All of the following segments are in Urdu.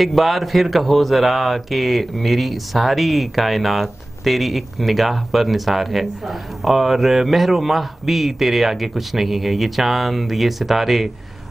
ایک بار پھر کہو ذرا کہ میری ساری کائنات تیری ایک نگاہ پر نثار ہے اور مہر و ماہ بھی تیرے آگے کچھ نہیں ہے۔ یہ چاند، یہ ستارے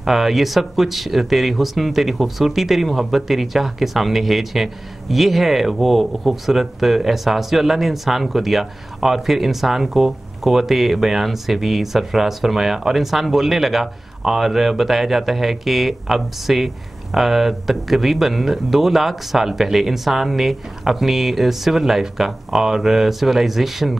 یہ سب کچھ تیری حسن، تیری خوبصورتی، تیری محبت، تیری چاہ کے سامنے ہیج ہیں۔ یہ ہے وہ خوبصورت احساس جو اللہ نے انسان کو دیا اور پھر انسان کو قوت بیان سے بھی سرفراز فرمایا اور انسان بولنے لگا اور بتایا جاتا ہے کہ اب سے تقریباً دو لاکھ سال پہلے انسان نے اپنی سول لائف کا اور سولائزیشن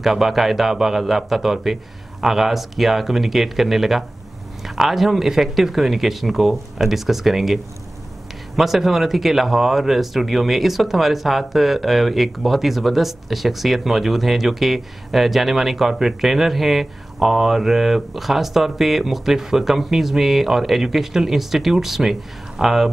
کا باقاعدہ باضابطہ طور پہ آغاز کیا کمیونیکیٹ کرنے لگا۔ آج ہم افیکٹو کمیونیکیشن کو ڈسکس کریں گے۔ مصف مرتھی کے لاہور اسٹوڈیو میں اس وقت ہمارے ساتھ ایک بہت ہی زبردست شخصیت موجود ہیں جو کہ جانے مانے کارپوریٹ ٹرینر ہیں اور خاص طور پہ مختلف کمپنیز میں اور ایجوکیشنل انسٹیٹیوٹس میں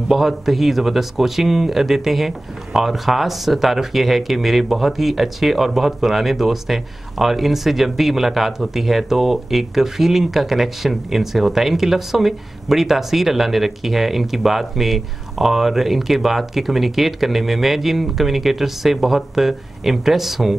بہت ہی زبردست کوچنگ دیتے ہیں۔ اور خاص تعارف یہ ہے کہ میرے بہت ہی اچھے اور بہت پرانے دوست ہیں۔ اور ان سے جب بھی ملاقات ہوتی ہے تو ایک فیلنگ کا کنیکشن ان سے ہوتا ہے۔ ان کے لفظوں میں بڑی تاثیر اللہ نے رکھی ہے ان کی بات میں۔ اور ان کے بات کے کمیونیکیٹ کرنے میں میں جن کمیونیکیٹرز سے بہت امپریس ہوں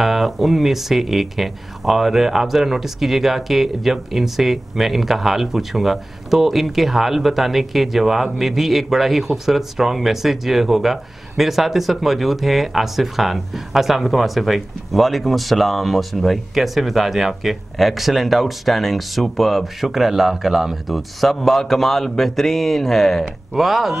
ان میں سے ایک ہیں۔ اور آپ ذرا نوٹس کیجیے گا کہ جب ان سے میں ان کا حال پوچھوں گا۔ تو ان کے حال بتانے کے جواب میں بھی ایک بڑا ہی خوبصورت سٹرونگ میسج ہوگا۔ میرے ساتھ اس وقت موجود ہیں آصف خان۔ السلام علیکم آصف بھائی۔ وعلیکم السلام محسن بھائی۔ کیسے مزاج ہیں آپ کے؟ ایکسلنٹ آؤٹ سٹینڈنگ سپر شکر اللہ کلا محدود سب با کمال بہترین ہے۔ واہ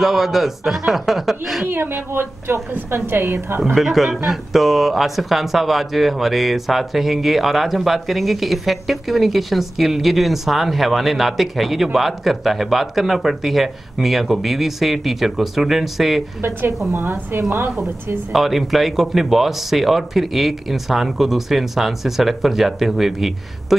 زبردست۔ یہی ہمیں وہ چوکس پن چاہیے تھا۔ بالکل۔ تو آصف خان صاحب آج ہمارے ساتھ رہیں گے اور آج ہم بات کریں گے کہ افیکٹو کمیونیکیشن سکل یہ جو انسان حیوان ناطق ہے یہ جو بات کرتا ہے بات کرنا پڑتی ہے میاں کو بیوی سے ٹیچر کو اسٹوڈنٹ سے بچے کو ماں سے ماں کو بچے سے۔ اور امپلائی کو اپنے باس سے اور پھر ایک انسان کو دوسرے انسان سے سڑک پر جاتے ہوئے بھی۔ تو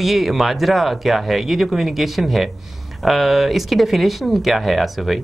یہ ماجرا کیا ہے؟ یہ جو کمیونیکیشن ہے اس کی ڈیفینیشن کیا ہے آصف بھائی؟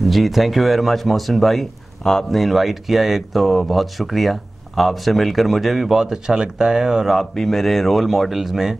جی thank you very much Mohsin بھائی۔ آپ نے انوائٹ کیا ایک تو بہت شکریہ۔ آپ سے مل کر مجھے بھی بہت اچھا لگتا ہے اور آپ بھی میرے رول ماڈلز میں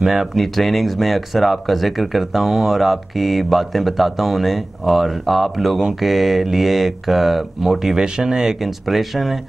میں اپنی ٹریننگز میں اکثر آپ کا ذکر کرتا ہوں اور آپ کی باتیں بتاتا ہوں انہیں اور آپ لوگوں کے لیے ایک موٹیویشن ہے ایک انسپریشن ہے۔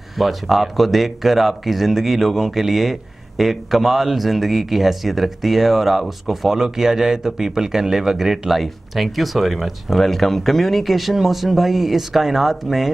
آپ کو دیکھ کر آپ کی زندگی لوگوں کے لیے ایک کمال زندگی کی حیثیت رکھتی ہے اور اس کو فالو کیا جائے تو people can live a great life thank you so very much welcome communication Mohsin بھائی اس کائنات میں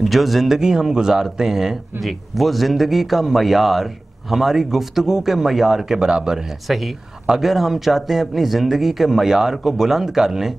جو زندگی ہم گزارتے ہیں جی۔ وہ زندگی کا معیار ہماری گفتگو کے معیار کے برابر ہے۔ صحیح۔ اگر ہم چاہتے ہیں اپنی زندگی کے معیار کو بلند کر لیں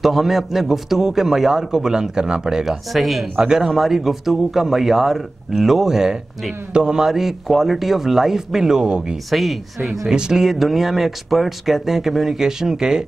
تو ہمیں اپنے گفتگو کے معیار کو بلند کرنا پڑے گا۔ صحیح۔ اگر ہماری گفتگو کا معیار لو ہے جی۔ تو ہماری کوالٹی آف لائف بھی لو ہوگی۔ صحیح صحیح اس لیے دنیا میں ایکسپرٹس کہتے ہیں کمیونیکیشن کے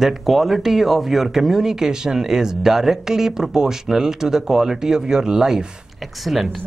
that quality of your communication is directly proportional to the quality of your life excellent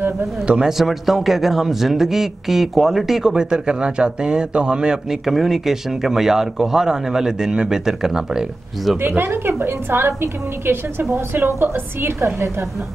تو میں سمجھتا ہوں کہ اگر ہم زندگی کی کوالٹی کو بہتر کرنا چاہتے ہیں تو ہمیں اپنی کمیونیکیشن کے معیار کو ہر آنے والے دن میں بہتر کرنا پڑے گا۔ دیکھا ہے نا کہ انسان اپنی کمیونیکیشن سے بہت سے لوگوں کو اسیر کر لیتا اپنا۔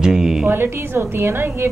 جی۔ کوالٹیز ہوتی ہیں نا یہ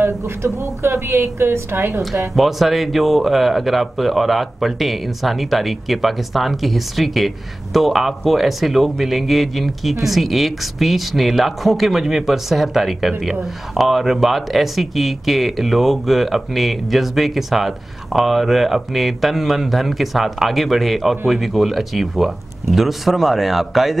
گفتگو کا بھی ایک سٹائل ہوتا ہے۔ بہت سارے جو اگر آپ اور آگ پلٹیں انسانی تاریخ کے پاکستان کی ہسٹری کے تو آپ کو ایسے لوگ ملیں گے جن کی کسی ایک سپیچ نے لاکھوں کے مجمع پر سحر تاری کر دیا۔ اور بات ایسی کی کہ لوگ اپنے جذبے کے ساتھ اور اپنے تن من دھن کے ساتھ آگے بڑھے اور کوئی بھی گول اچیو ہوا۔ درست فرما رہے ہیں آپ۔ قائد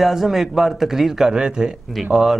اعظم ایک بار تقریر کر رہے تھے جی۔ اور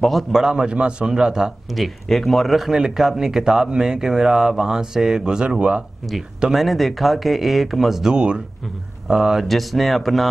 بہت بڑا مجمع سن رہا تھا۔ جی۔ ایک مورخ نے لکھا اپنی کتاب میں کہ میرا وہاں سے گزر ہوا۔ جی۔ تو میں نے دیکھا کہ ایک مزدور جس نے اپنا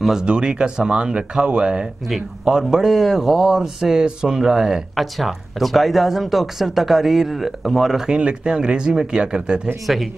مزدوری کا سامان رکھا ہوا ہے۔ جی۔ اور بڑے غور سے سن رہا ہے۔ اچھا تو اچھا۔ قائد اعظم تو اکثر تقاریر مورخین لکھتے ہیں انگریزی میں کیا کرتے تھے۔ صحیح۔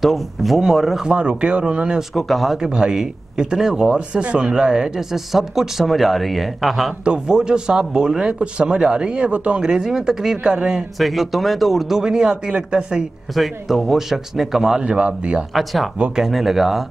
تو وہ مورخ وہاں رکے اور انہوں نے اس کو کہا کہ بھائی اتنے غور سے سن رہا ہے جیسے سب کچھ سمجھ آ رہی ہے تو وہ جو صاحب بول رہے ہیں کچھ سمجھ آ رہی ہے؟ وہ تو انگریزی میں تقریر کر رہے ہیں. تو تمہیں تو اردو بھی نہیں آتی لگتا ہے صحیح. تو وہ شخص نے کمال جواب دیا. اچھا. وہ کہنے لگا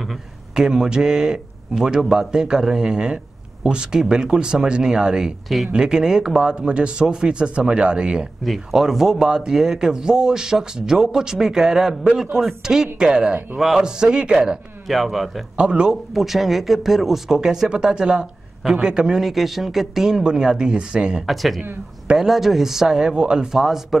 کہ مجھے وہ جو باتیں کر رہے ہیں اس کی بالکل سمجھ نہیں آ رہی۔ لیکن ایک بات مجھے سو فیصد سمجھ آ رہی ہے۔ جی۔ اور وہ بات یہ ہے کہ وہ شخص جو کچھ بھی کہہ رہا ہے بالکل ٹھیک کہہ رہا ہے اور صحیح کہہ رہا ہے۔ کیا بات ہے۔ اب لوگ پوچھیں گے کہ پھر اس کو کیسے پتا چلا؟ کیونکہ کمیونیکیشن کے تین بنیادی حصے ہیں۔ اچھا جی۔ پہلا جو حصہ ہے وہ الفاظ پر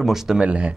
مشتمل ہے۔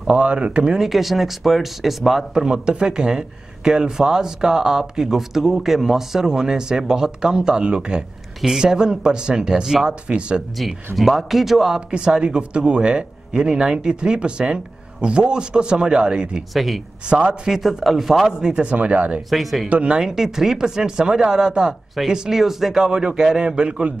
اور کمیونیکیشن ایکسپرٹس اس بات پر متفق ہیں کہ الفاظ کا آپ کی گفتگو کے مؤثر ہونے سے بہت کم تعلق ہے۔ سیون پرسنٹ ہے جی۔ سات فیصد۔ جی، جی۔ باقی جو آپ کی ساری گفتگو ہے یعنی نائنٹی تھری پرسینٹ وہ اس کو سمجھ آ رہی تھی۔ صحیح۔ سات فیصد الفاظ نہیں تھے سمجھ آ رہے۔ صحیح صحیح۔ تو نائنٹی تھری پرسینٹ سمجھ آ رہا تھا۔ اس لیے اس نے کہا وہ جو کہہ رہے ہیں بالکل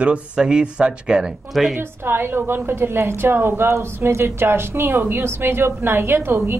درست صحیح سچ کہہ رہے ہیں۔ ان کا۔ جو سٹائل ہوگا ان کا جو لہجہ ہوگا اس میں جو چاشنی ہوگی اس میں جو اپنائیت ہوگی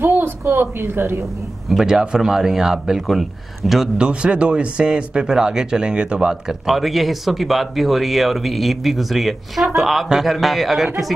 وہ اس کو اپیل کر رہی ہوگی۔ بجا فرما رہی ہیں آپ بالکل۔ جو دوسرے دو حصے ہیں اس پہ پھر آگے چلیں گے تو بات کرتے ہیں۔ اور یہ حصوں کی بات بھی ہو رہی ہے اور بھی عید بھی گزری ہے۔ تو آپ کے گھر میں اگر کسی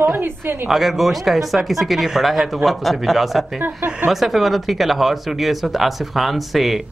اگر گوشت کا حصہ کسی کے لیے پڑا ہے تو وہ آپ اسے بھجوا سکتے ہیں۔ مصف ون تھری کا لاہور اسٹوڈیو اس وقت آصف خان سے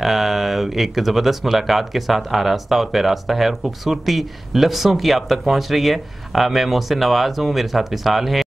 ایک زبردست ملاقات کے ساتھ آراستہ اور پیراستہ ہے اور خوبصورتی لفظوں کی آپ تک پہنچ رہی ہے۔ میں محسن نواز ہوں میرے ساتھ وصال ہیں۔